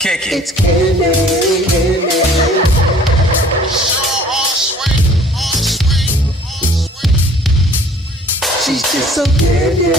Kick it. It's candy, candy. So sweet, sweet, sweet, She's just so candy,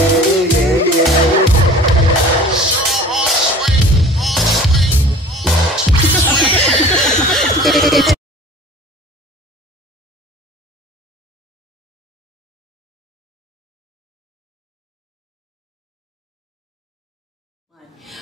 candy.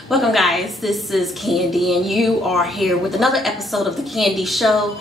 Welcome, guys. This is Candy, and you are here with another episode of The Candy Show.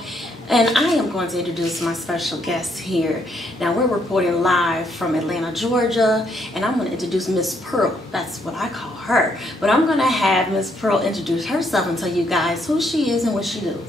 And I am going to introduce my special guest here. Now, we're reporting live from Atlanta, Georgia, and I'm going to introduce Miss Pearl. That's what I call her. But I'm going to have Miss Pearl introduce herself and tell you guys who she is and what she do.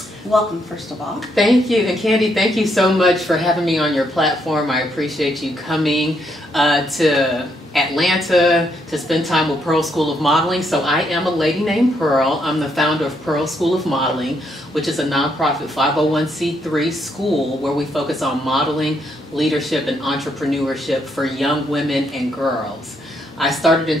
Welcome, first of all. Thank you. And Candy, thank you so much for having me on your platform. I appreciate you coming uh, to Atlanta to spend time with Pearl School of Modeling. So I am a lady named Pearl. I'm the founder of Pearl School of Modeling, which is a nonprofit 501c3 school where we focus on modeling, leadership, and entrepreneurship for young women and girls. I started in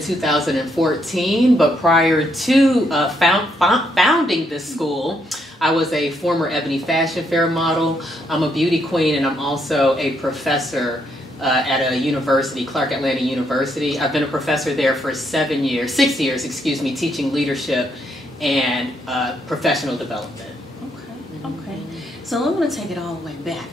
2014, but prior to uh, found, founding this school, I was a former Ebony Fashion Fair model. I'm a beauty queen, and I'm also a professor uh, at a university, Clark Atlanta University. I've been a professor there for seven years, six years, excuse me, teaching leadership and uh, professional development. Okay, okay. So I'm going to take it all the way back.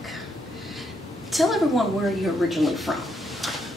Tell everyone where you're originally from.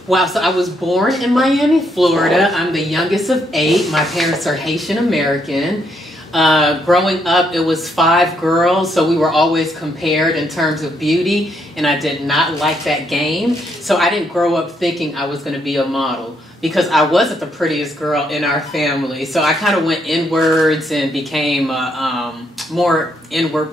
Wow, so I was born in Miami, Florida. I'm the youngest of eight. My parents are Haitian American. Uh, growing up, it was five girls, so we were always compared in terms of beauty, and I did not like that game. So I didn't grow up thinking I was going to be a model because I wasn't the prettiest girl in our family. So I kind of went inwards and became a um, more inward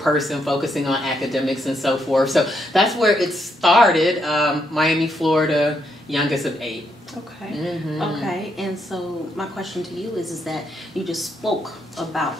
person, focusing on academics and so forth. So that's where it started. Um, Miami, Florida, youngest of eight. Okay. Mhm. Okay. And so my question to you is, is that you just spoke about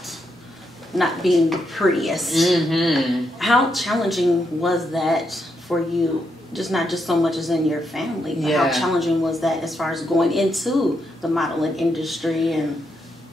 not being the prettiest. Mm-hmm. How challenging was that for you? Just not just so much as in your family, but Yeah. how challenging was that as far as going into the modeling industry and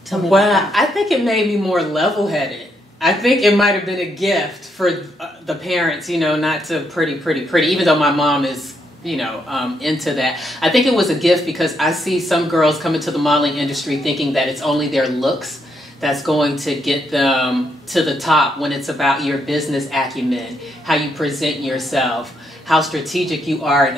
tell me Well. I think it made me more level headed. I think it might have been a gift for uh, the parents, you know, not to pretty, pretty, pretty, even though my mom is, you know, um, into that. I think it was a gift because I see some girls come into the modeling industry thinking that it's only their looks that's going to get them to the top when it's about your business acumen, how you present yourself, how strategic you are in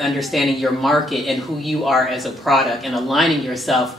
understanding your market and who you are as a product and aligning yourself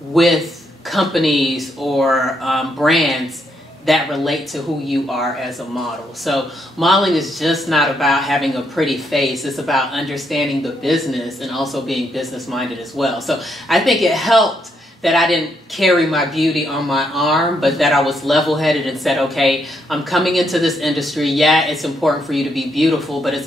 with companies or um, brands that relate to who you are as a model. So modeling is just not about having a pretty face. It's about understanding the business and also being business minded as well. So I think it helped that I didn't carry my beauty on my arm, but that I was level headed and said, okay, I'm coming into this industry. Yeah, it's important for you to be beautiful, but it's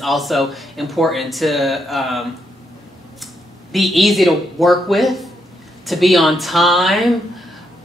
also important to um, be easy to work with, to be on time,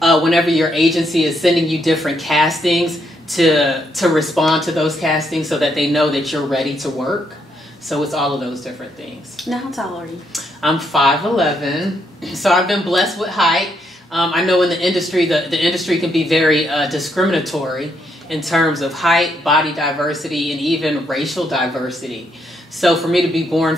uh, whenever your agency is sending you different castings to to respond to those castings so that they know that you're ready to work. So it's all of those different things. Now, how tall are you? I'm 5'11", so I've been blessed with height. Um, I know in the industry, the, the industry can be very uh, discriminatory in terms of height, body diversity, and even racial diversity. So for me to be born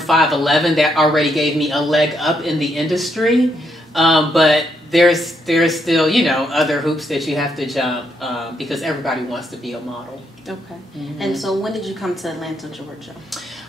5'11", that already gave me a leg up in the industry. Um, but there's there's still you know other hoops that you have to jump um, because everybody wants to be a model. Okay. And so when did you come to Atlanta, Georgia?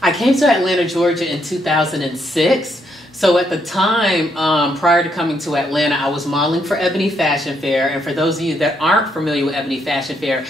I came to Atlanta, Georgia in 2006. So at the time, um, prior to coming to Atlanta, I was modeling for Ebony Fashion Fair. And for those of you that aren't familiar with Ebony Fashion Fair,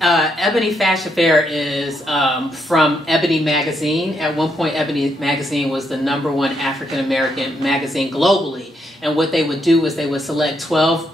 uh, Ebony Fashion Fair is um, from Ebony Magazine. At one point, Ebony Magazine was the number one African American magazine globally. And what they would do is they would select 12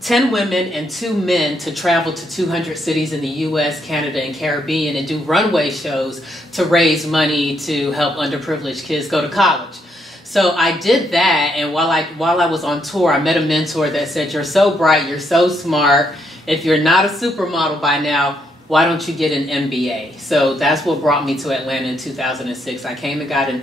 10 women and 2 men to travel to 200 cities in the US, Canada, and Caribbean and do runway shows to raise money to help underprivileged kids go to college. So I did that and while I while I was on tour, I met a mentor that said you're so bright, you're so smart. If you're not a supermodel by now, why don't you get an MBA? So that's what brought me to Atlanta in 2006. I came and got an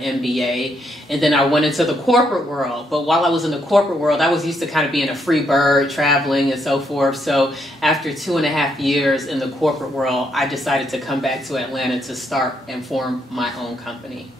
MBA, and then I went into the corporate world. But while I was in the corporate world, I was used to kind of being a free bird, traveling and so forth. So after two and a half years in the corporate world, I decided to come back to Atlanta to start and form my own company.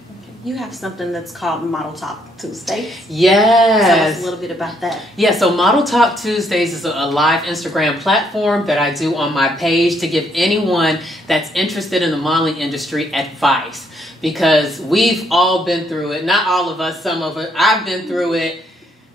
You have something that's called Model Talk Tuesday. Tell Yes. us a little bit about that. Yeah, so Model Talk Tuesdays is a live Instagram platform that I do on my page to give anyone that's interested in the modeling industry advice because we've all been through it. Not all of us, some of us. I've been through it.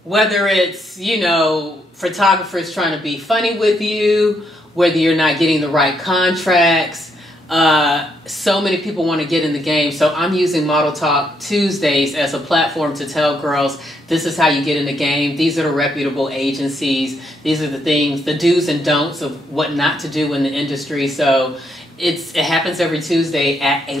Whether it's, you know, photographers trying to be funny with you, whether you're not getting the right contracts, uh, so many people want to get in the game. So I'm using Model Talk Tuesdays as a platform to tell girls this is how you get in the game. These are the reputable agencies. These are the things, the do's and don'ts of what not to do in the industry. So it's it happens every Tuesday at a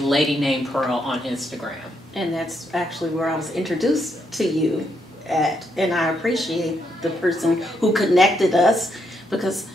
lady named Pearl on Instagram. And that's actually where I was introduced to you at. And I appreciate the person who connected us because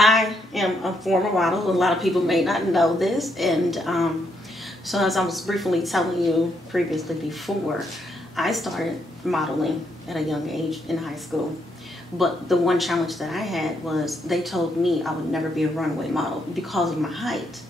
I am a former model. A lot of people may not know this. And um, so, as I was briefly telling you previously before, I started modeling at a young age in high school. But the one challenge that I had was they told me I would never be a runway model because of my height.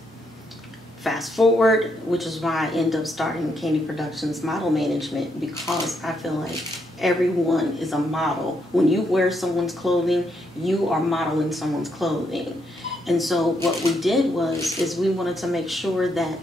Fast forward, which is why I end up starting Candy Productions Model Management because I feel like everyone is a model. When you wear someone's clothing, you are modeling someone's clothing. And so what we did was is we wanted to make sure that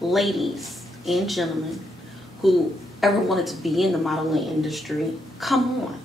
ladies and gentlemen who ever wanted to be in the modeling industry, come on.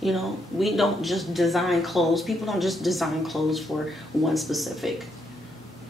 You know, we don't just design clothes. People don't just design clothes for one specific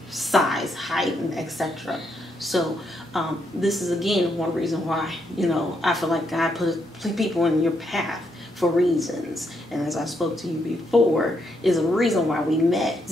size, height, and etc. So um, this is again one reason why you know I feel like God put put people in your path for reasons. And as I spoke to you before, is a reason why we met.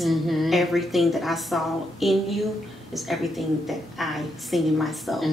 Everything that I saw in you is everything that I seen in myself.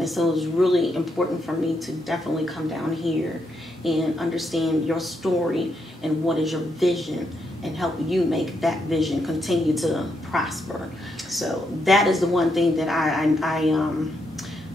And so it's really important for me to definitely come down here and understand your story and what is your vision and help you make that vision continue to prosper. So that is the one thing that I, I, I um,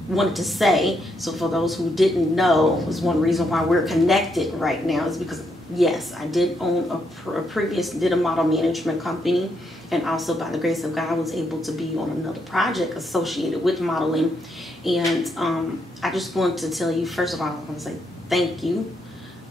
wanted to say. So for those who didn't know, is one reason why we're connected right now is because yes, I did own a, a previous did a model management company, and also by the grace of God was able to be on another project associated with modeling. And um, I just want to tell you first of all, I want to say thank you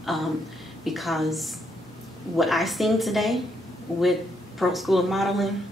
um, because what I seen today with Pearl School of Modeling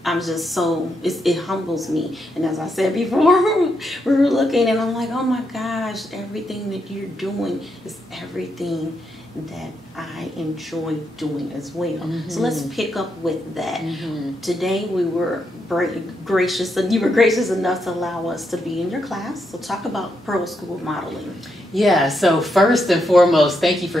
I'm just so it humbles me. And as I said before, we were looking, and I'm like, oh my gosh, everything that you're doing is everything that I enjoy doing as well. So mm-hmm. let's pick up with that. Mm-hmm. Today we were bra- gracious, and you were gracious enough to allow us to be in your class. So talk about Pearl School Modeling. Yeah, so first and foremost, thank you for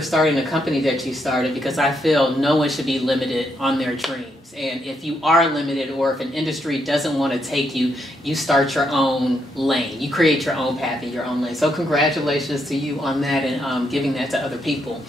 starting the company that you started because I feel no one should be limited on their dreams. And if you are limited or if an industry doesn't want to take you, you start your own lane. You create your own path in your own lane. So congratulations to you on that and um, giving that to other people.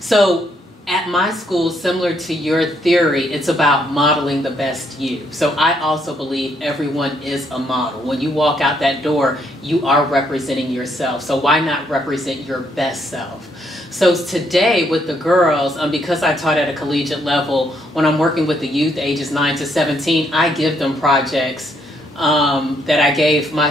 So at my school, similar to your theory, it's about modeling the best you. So I also believe everyone is a model. When you walk out that door, you are representing yourself. So why not represent your best self? So today with the girls, um, because I taught at a collegiate level, when I'm working with the youth ages 9 to 17, I give them projects um, that I gave my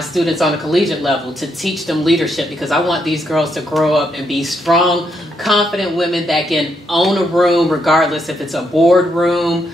students on a collegiate level to teach them leadership because I want these girls to grow up and be strong, confident women that can own a room regardless if it's a board room,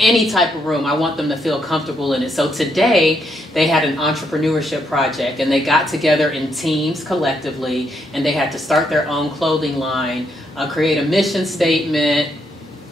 any type of room. I want them to feel comfortable in it. So today they had an entrepreneurship project and they got together in teams collectively and they had to start their own clothing line, uh, create a mission statement,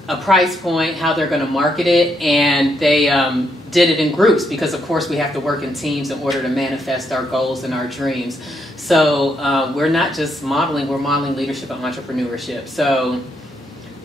a price point, how they're going to market it, and they um, did it in groups because, of course, we have to work in teams in order to manifest our goals and our dreams. So uh, we're not just modeling, we're modeling leadership and entrepreneurship. So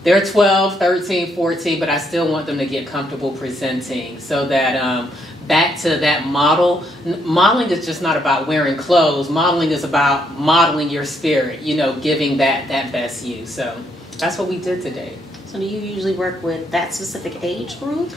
they're 12, 13, 14, but I still want them to get comfortable presenting so that um, back to that model, modeling is just not about wearing clothes. Modeling is about modeling your spirit, you know, giving that, that best you. So that's what we did today. So do you usually work with that specific age group?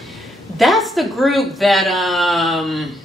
That's the group that um,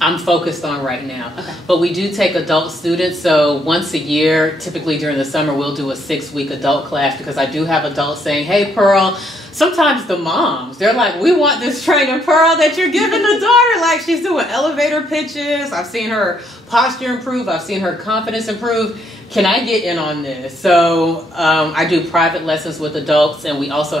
I'm focused on right now. Okay. But we do take adult students. So once a year, typically during the summer, we'll do a six week adult class because I do have adults saying, Hey, Pearl, sometimes the moms, they're like, We want this training, Pearl, that you're giving the daughter. Like she's doing elevator pitches. I've seen her posture improve, I've seen her confidence improve. Can I get in on this? So um, I do private lessons with adults, and we also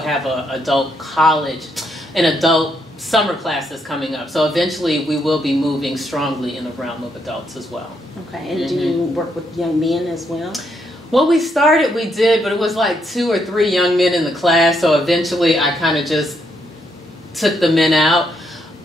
have an adult college, an adult summer class that's coming up. So eventually, we will be moving strongly in the realm of adults as well. Okay, and do you work with young men as well? When we started, we did, but it was like two or three young men in the class. So eventually, I kind of just took the men out.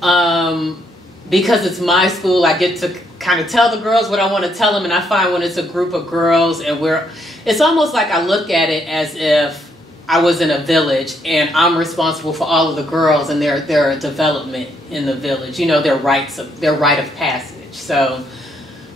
Um, because it's my school, I get to kind of tell the girls what I want to tell them. And I find when it's a group of girls and we're, it's almost like I look at it as if I was in a village and I'm responsible for all of the girls and their, their development in the village, you know, their rights of, their rite of passage. So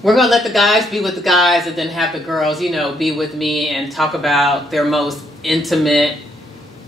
we're going to let the guys be with the guys and then have the girls, you know, be with me and talk about their most intimate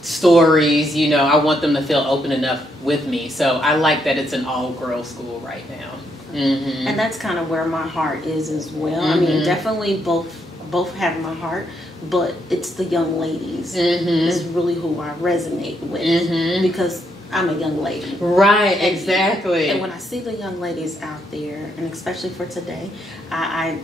stories. You know, I want them to feel open enough with me. So I like that it's an all girls school right now. Mm-hmm. And that's kind of where my heart is as well. I mean, Mhm. definitely both both have my heart, but it's the young ladies Mhm. is really who I resonate with Mhm. because I'm a young lady. Right, exactly. And when I see the young ladies out there, and especially for today, I,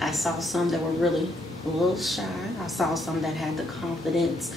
I I saw some that were really a little shy. I saw some that had the confidence,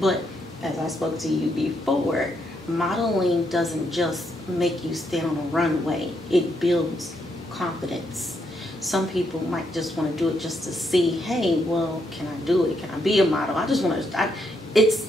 but as I spoke to you before, modeling doesn't just make you stand on a runway. It builds confidence. Some people might just want to do it just to see, hey, well, can I do it? Can I be a model? I just want to. I, it's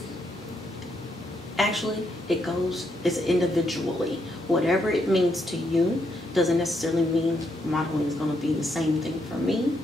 actually it goes it's individually whatever it means to you doesn't necessarily mean modeling is going to be the same thing for me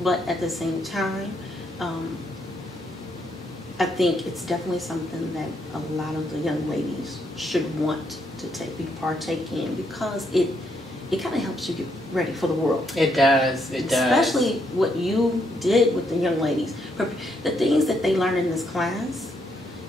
but at the same time um, i think it's definitely something that a lot of the young ladies should want to take be partake in because it it kind of helps you get ready for the world it does. It does. especially what you did with the young ladies the things that they learn in this class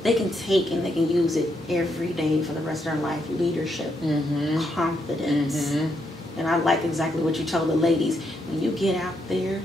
they can take and they can use it every day for the rest of their life leadership Mm-hmm. confidence Mm-hmm. and i like exactly what you told the ladies when you get out there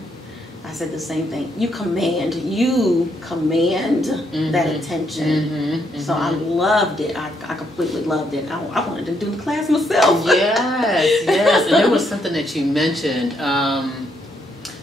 i said the same thing you command you command that attention Mm-hmm. so i loved it I, I completely loved it I, I wanted to do the class myself yes, yes. And there was something that you mentioned um,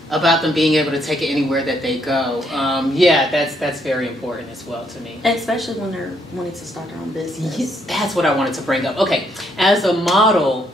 about them being able to take it anywhere that they go. Um, yeah, that's that's very important as well to me. especially when they're wanting to start their own business Yes, That's what I wanted to bring up. Okay, as a model,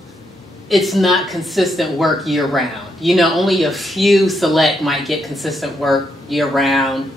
it's not consistent work year round. You know, only a few select might get consistent work year round,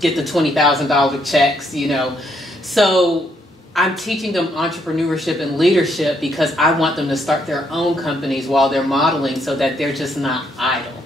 get the twenty thousand dollar checks. You know, so I'm teaching them entrepreneurship and leadership because I want them to start their own companies while they're modeling, so that they're just not idle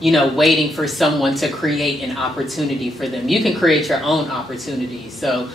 you know, waiting for someone to create an opportunity for them. You can create your own opportunities. So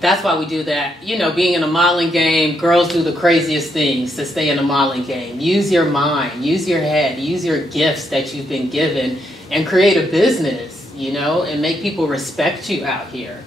that's why we do that. You know, being in a modeling game, girls do the craziest things to stay in a modeling game. Use your mind, use your head, use your gifts that you've been given and create a business, you know, and make people respect you out here.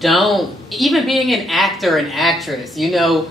Don't, even being an actor and actress, you know,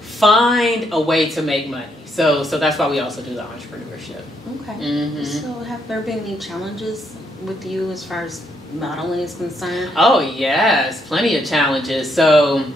find a way to make money. So, so that's why we also do the entrepreneurship. okay Mhm. So, have there been any challenges with you as far as modeling is concerned? Oh, yes, plenty of challenges. So,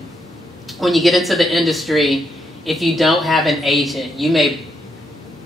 when you get into the industry, if you don't have an agent, you may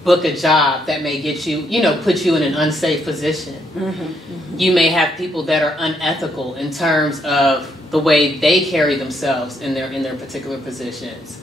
book a job that may get you, you know, put you in an unsafe position. Mm-hmm. You may have people that are unethical in terms of the way they carry themselves in their in their particular positions.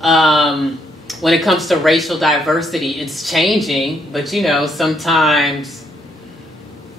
Um, when it comes to racial diversity, it's changing, but you know, sometimes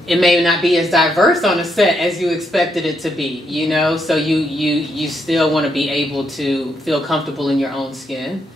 it may not be as diverse on a set as you expected it to be, you know? So you you you still want to be able to feel comfortable in your own skin.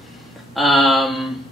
Um,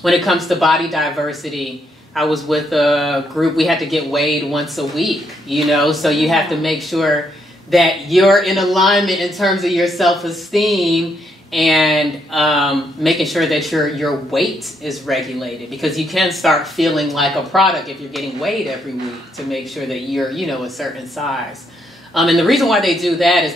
when it comes to body diversity, I was with a group, we had to get weighed once a week, you know? So you have to make sure that you're in alignment in terms of your self-esteem and um, making sure that your your weight is regulated because you can start feeling like a product if you're getting weighed every week to make sure that you're you know a certain size Um, and the reason why they do that is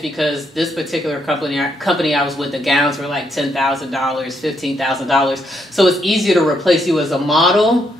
because this particular company company I was with, the gowns were like ten thousand dollars, fifteen thousand dollars. So it's easier to replace you as a model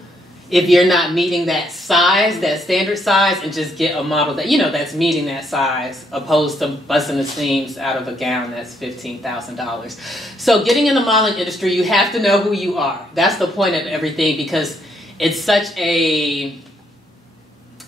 if you're not meeting that size, that standard size, and just get a model that you know that's meeting that size, opposed to busting the seams out of a gown that's fifteen thousand dollars. So getting in the modeling industry, you have to know who you are. That's the point of everything because it's such a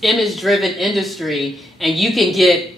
image driven industry and you can get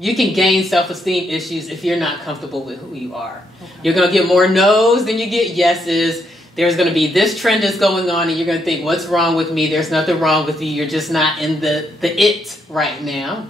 you can gain self-esteem issues if you're not comfortable with who you are okay. you're going to get more no's than you get yeses there's going to be this trend is going on and you're going to think what's wrong with me there's nothing wrong with you you're just not in the the it right now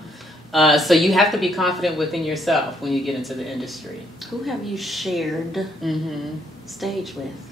uh, so you have to be confident within yourself when you get into the industry who have you shared mm-hmm. stage with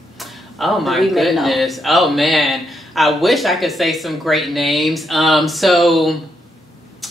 Oh my goodness. Oh man. I wish I could say some great names. Um, so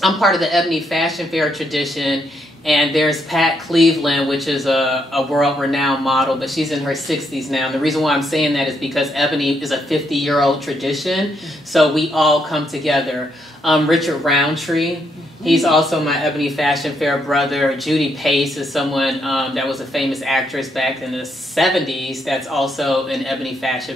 I'm part of the Ebony Fashion Fair tradition and there's Pat Cleveland, which is a, a world renowned model, but she's in her 60s now. And the reason why I'm saying that is because Ebony is a 50 year old tradition. So we all come together. Um, Richard Roundtree, He's also my Ebony Fashion Fair brother. Judy Pace is someone um, that was a famous actress back in the 70s that's also an Ebony Fashion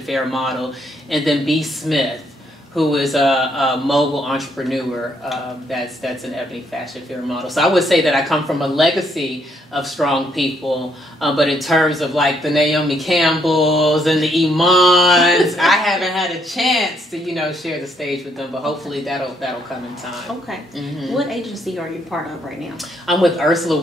Fair model. And then B. Smith, who is a, a mogul entrepreneur um, that's that's an Ebony Fashion Fair model. So I would say that I come from a legacy of strong people, uh, but in terms of like the Naomi Campbells and the Imans, I haven't had a chance to you know share the stage with them. But hopefully that'll that'll come in time. Okay. Mm-hmm. What agency are you part of right now? I'm with Ursula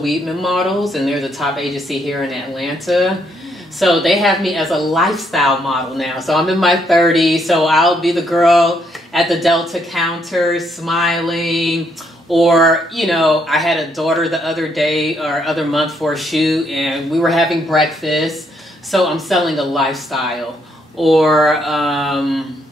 Weidman Models, and they're the top agency here in Atlanta. So they have me as a lifestyle model now. So I'm in my 30s, so I'll be the girl at the Delta counter smiling. Or, you know, I had a daughter the other day or other month for a shoot and we were having breakfast. So I'm selling a lifestyle. Or, um,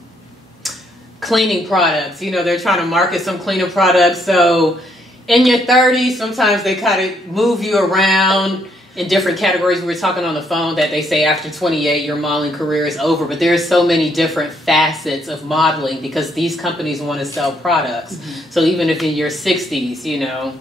cleaning products. You know, they're trying to market some cleaning products. So in your 30s, sometimes they kind of move you around in different categories. We were talking on the phone that they say after 28, your modeling career is over, but there's so many different facets of modeling because these companies want to sell products. Mm-hmm. So even if in your 60s, you know,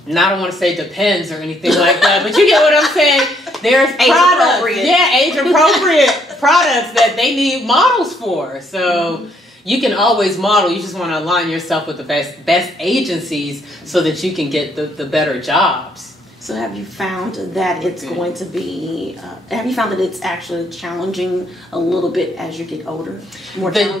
and I don't want to say depends or anything like that, but you get what I'm saying. There's age products, yeah, age appropriate products that they need models for. So. Mm-hmm you can always model. You just want to align yourself with the best best agencies so that you can get the, the better jobs. So have you found that it's going to be, uh, have you found that it's actually challenging a little bit as you get older? More the,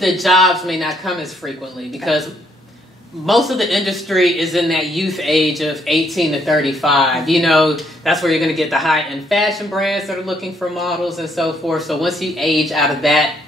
the jobs may not come as frequently because okay. most of the industry is in that youth age of 18 to 35. You know, that's where you're going to get the high-end fashion brands that are looking for models and so forth. So once you age out of that,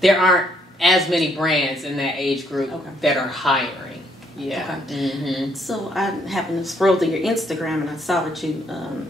there aren't as many brands in that age group okay. that are hiring. Yeah. Okay. Mm-hmm. So I happened to scroll through your Instagram and I saw that you um,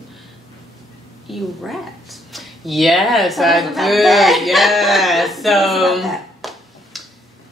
you rapped. Yes, I do. Yes. So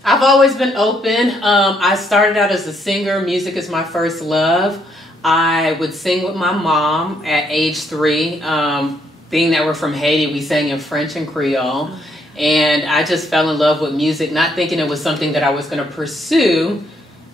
I've always been open. Um, I started out as a singer. Music is my first love. I would sing with my mom at age three. Um, being that we're from Haiti, we sang in French and Creole. And I just fell in love with music, not thinking it was something that I was going to pursue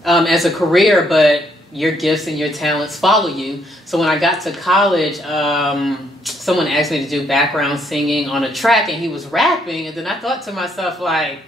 um, as a career, but your gifts and your talents follow you. So when I got to college, um, someone asked me to do background singing on a track, and he was rapping, and then I thought to myself like.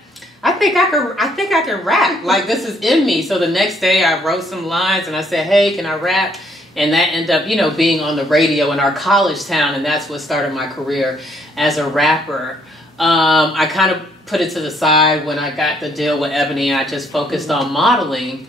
I think I could. I think I can rap. Like this is in me. So the next day, I wrote some lines and I said, "Hey, can I rap?" And that ended up, you know, being on the radio in our college town, and that's what started my career as a rapper. Um, I kind of put it to the side when I got the deal with Ebony. I just focused on modeling.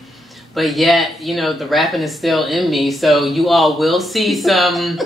But yet, you know, the rapping is still in me. So you all will see some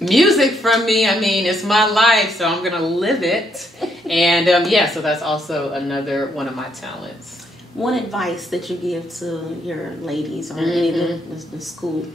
music from me. I mean, it's my life, so I'm going to live it. And um, yeah, so that's also another one of my talents. One advice that you give to your ladies or mm-hmm. any of the, mm-hmm. the school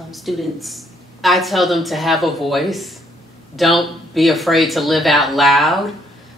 um, students? I tell them to have a voice. Don't be afraid to live out loud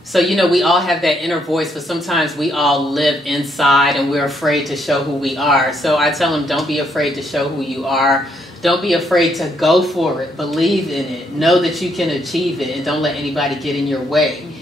so, you know, we all have that inner voice, but sometimes we all live inside and we're afraid to show who we are. So I tell them, don't be afraid to show who you are. Don't be afraid to go for it. Believe in it. Know that you can achieve it and don't let anybody get in your way.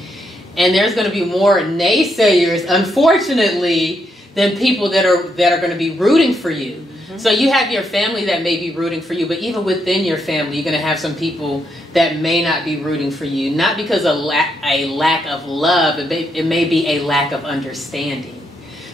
And there's going to be more naysayers, unfortunately, than people that are that are going to be rooting for you. Mm-hmm. So you have your family that may be rooting for you, but even within your family, you're going to have some people that may not be rooting for you, not because of a lack of love, it may, it may be a lack of understanding.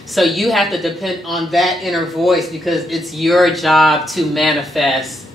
So you have to depend on that inner voice because it's your job to manifest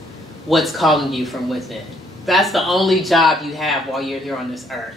what's calling you from within. That's the only job you have while you're here on this earth.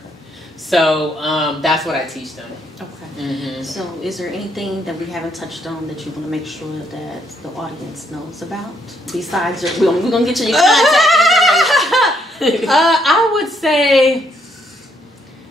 So um, that's what I teach them. Okay. Mm-hmm. So, is there anything that we haven't touched on that you want to make sure that the audience knows about? Besides, your, we're we're gonna get you your contact information. uh, I would say,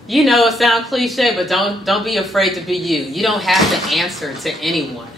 you know, it sounds cliche, but don't don't be afraid to be you. You don't have to answer to anyone.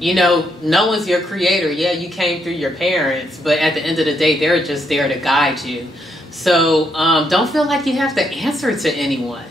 You know, no one's your creator. Yeah, you came through your parents, but at the end of the day, they're just there to guide you. So um, don't feel like you have to answer to anyone.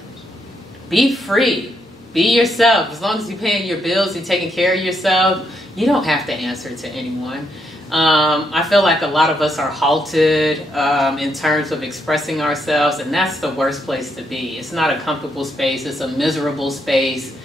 Be free. Be yourself. As long as you're paying your bills and taking care of yourself, you don't have to answer to anyone. Um, I feel like a lot of us are halted um, in terms of expressing ourselves, and that's the worst place to be. It's not a comfortable space, it's a miserable space.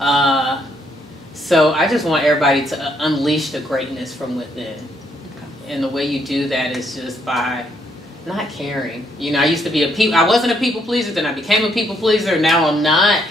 Uh, so I just want everybody to unleash the greatness from within. And the way you do that is just by not caring. You know, I used to be a people, I wasn't a people pleaser, then I became a people pleaser, now I'm not.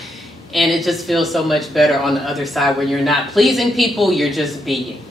And it just feels so much better on the other side when you're not pleasing people, you're just being.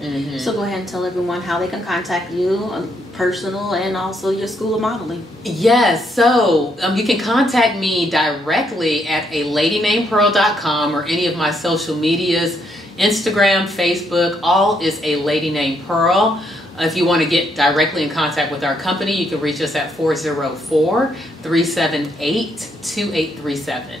Mhm. So, go ahead and tell everyone how they can contact you, uh, personal, and also your school of modeling. Yes, so um, you can contact me directly at a ladynamepearl.com or any of my social medias Instagram, Facebook, all is a lady named Pearl. If you want to get directly in contact with our company, you can reach us at 404 378 2837.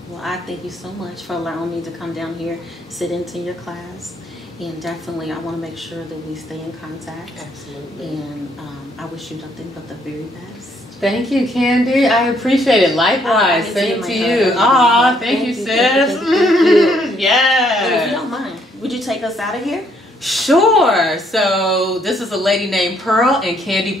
Well, I thank you so much for allowing me to come down here, sit into your class, and definitely I want to make sure that we stay in contact. Absolutely. And um, I wish you nothing but the very best. Thank you, Candy. I appreciate it. Likewise. Same to you. Aw, thank, Thank you, you, sis. thank you, thank you, thank you. And if yeah. you don't mind, would you take us out of here? Sure. So this is a lady named Pearl and Candy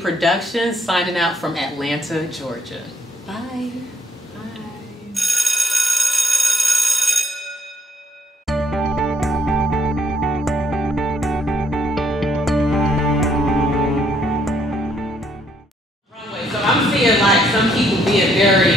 Productions signing out from Atlanta, Georgia. Bye. Bye. So I'm seeing like some people being very,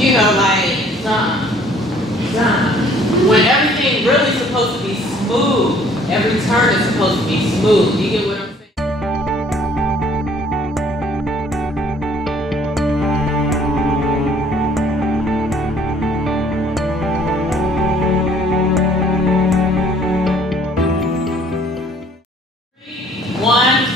you know, like. When everything really supposed to be smooth, every turn is supposed to be smooth. You get what